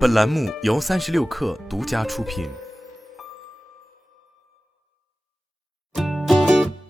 本栏目由三十六氪独家出品。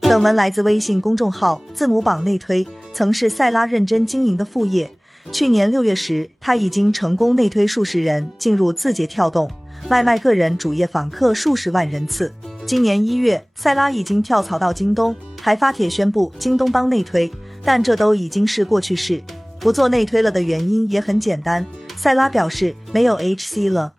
本文来自微信公众号“字母榜内推”，曾是塞拉认真经营的副业。去年六月时，他已经成功内推数十人进入字节跳动，外卖个人主页访客数十万人次。今年一月，塞拉已经跳槽到京东，还发帖宣布京东帮内推，但这都已经是过去式。不做内推了的原因也很简单，塞拉表示没有 HC 了。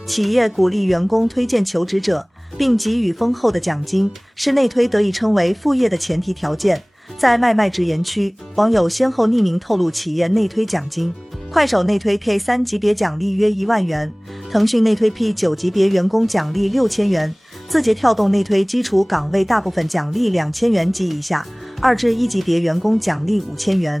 企业鼓励员工推荐求职者，并给予丰厚的奖金，是内推得以称为副业的前提条件。在卖卖直言区，网友先后匿名透露企业内推奖金：快手内推 K 三级别奖励约一万元，腾讯内推 P 九级别员工奖励六千元。字节跳动内推基础岗位大部分奖励两千元及以下，二至一级别员工奖励五千元，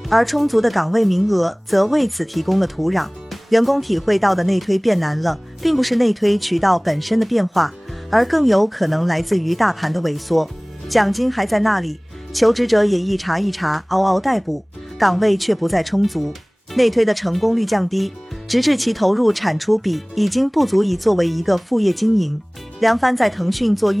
而充足的岗位名额则为此提供了土壤。员工体会到的内推变难了，并不是内推渠道本身的变化，而更有可能来自于大盘的萎缩。奖金还在那里，求职者也一茬一茬嗷嗷待哺，岗位却不再充足，内推的成功率降低，直至其投入产出比已经不足以作为一个副业经营。梁帆在腾讯做运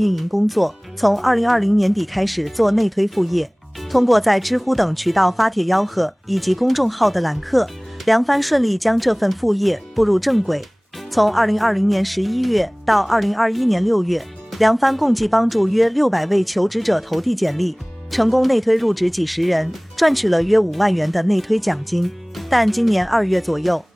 营工作，从二零二零年底开始做内推副业。通过在知乎等渠道发帖吆喝，以及公众号的揽客，梁帆顺利将这份副业步入正轨。从二零二零年十一月到二零二一年六月，梁帆共计帮助约六百位求职者投递简历，成功内推入职几十人，赚取了约五万元的内推奖金。但今年二月左右，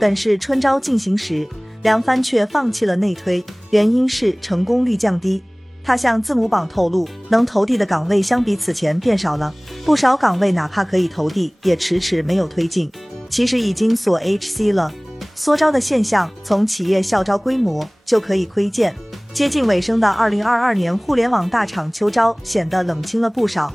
本是春招进行时。梁帆却放弃了内推，原因是成功率降低。他向字母榜透露，能投递的岗位相比此前变少了，不少岗位哪怕可以投递，也迟迟没有推进。其实已经锁 HC 了，缩招的现象从企业校招规模就可以窥见。接近尾声的二零二二年，互联网大厂秋招显得冷清了不少。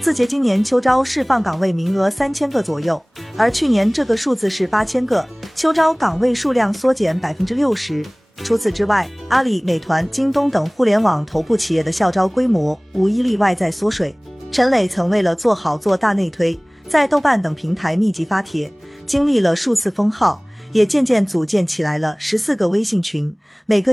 字节今年秋招释放岗位名额三千个左右，而去年这个数字是八千个。秋招岗位数量缩减百分之六十。除此之外，阿里、美团、京东等互联网头部企业的校招规模无一例外在缩水。陈磊曾为了做好做大内推，在豆瓣等平台密集发帖，经历了数次封号，也渐渐组建起来了十四个微信群，每个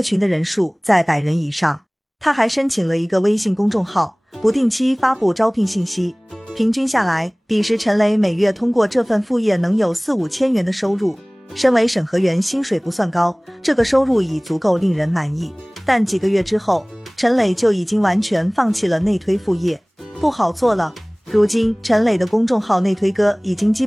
群的人数在百人以上。他还申请了一个微信公众号，不定期发布招聘信息。平均下来，彼时陈磊每月通过这份副业能有四五千元的收入。身为审核员，薪水不算高，这个收入已足够令人满意。但几个月之后，陈磊就已经完全放弃了内推副业，不好做了。如今，陈磊的公众号“内推哥”已经基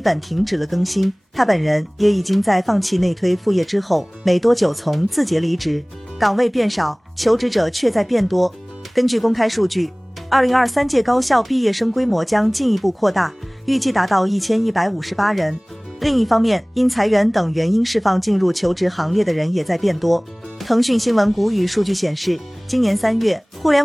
本停止了更新，他本人也已经在放弃内推副业之后没多久从字节离职。岗位变少，求职者却在变多。根据公开数据，二零二三届高校毕业生规模将进一步扩大，预计达到一千一百五十八人。另一方面，因裁员等原因释放进入求职行列的人也在变多。腾讯新闻谷雨数据显示，今年三月互联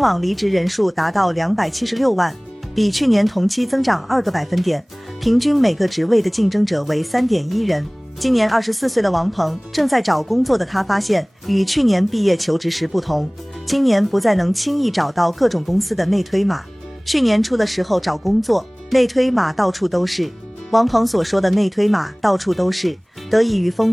网离职人数达到两百七十六万，比去年同期增长二个百分点，平均每个职位的竞争者为三点一人。今年二十四岁的王鹏正在找工作的他发现，与去年毕业求职时不同，今年不再能轻易找到各种公司的内推码。去年初的时候找工作，内推码到处都是。王鹏所说的内推码到处都是，得益于丰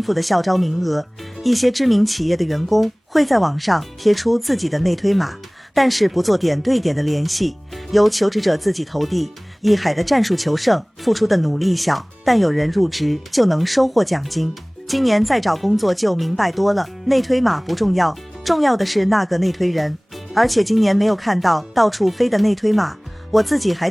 富的校招名额，一些知名企业的员工会在网上贴出自己的内推码，但是不做点对点的联系，由求职者自己投递。一海的战术求胜，付出的努力小，但有人入职就能收获奖金。今年再找工作就明白多了，内推码不重要，重要的是那个内推人。而且今年没有看到到处飞的内推码。我自己还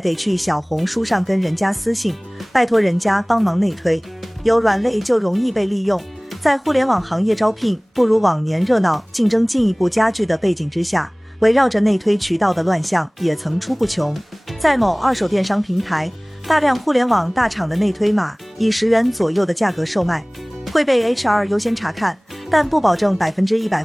得去小红书上跟人家私信，拜托人家帮忙内推，有软肋就容易被利用。在互联网行业招聘不如往年热闹，竞争进一步加剧的背景之下，围绕着内推渠道的乱象也层出不穷。在某二手电商平台，大量互联网大厂的内推码以十元左右的价格售卖，会被 HR 优先查看，但不保证百分之一百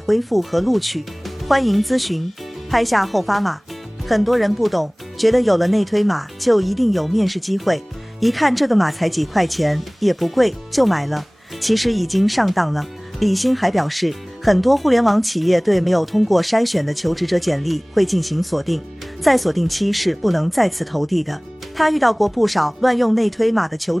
恢复和录取。欢迎咨询，拍下后发码。很多人不懂。觉得有了内推码就一定有面试机会，一看这个码才几块钱，也不贵，就买了。其实已经上当了。李欣还表示，很多互联网企业对没有通过筛选的求职者简历会进行锁定，在锁定期是不能再次投递的。他遇到过不少乱用内推码的求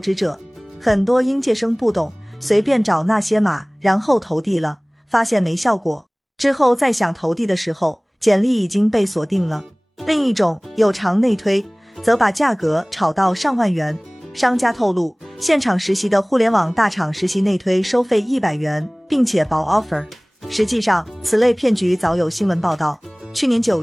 职者，很多应届生不懂，随便找那些码，然后投递了，发现没效果，之后再想投递的时候，简历已经被锁定了。另一种有偿内推，则把价格炒到上万元。商家透露，现场实习的互联网大厂实习内推收费一百元，并且包 offer。实际上，此类骗局早有新闻报道。去年九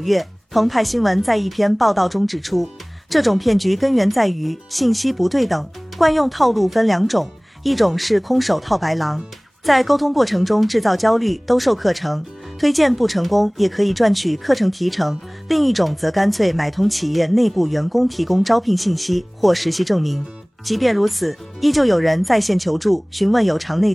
月，澎湃新闻在一篇报道中指出，这种骗局根源在于信息不对等。惯用套路分两种，一种是空手套白狼，在沟通过程中制造焦虑，兜售课程，推荐不成功也可以赚取课程提成；另一种则干脆买通企业内部员工，提供招聘信息或实习证明。即便如此，依旧有人在线求助，询问有偿内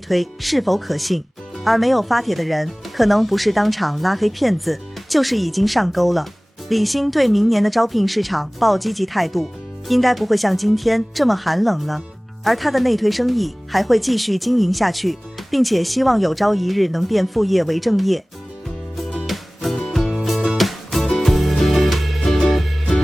推是否可信。而没有发帖的人，可能不是当场拉黑骗子，就是已经上钩了。李欣对明年的招聘市场抱积极态度，应该不会像今天这么寒冷了。而他的内推生意还会继续经营下去，并且希望有朝一日能变副业为正业。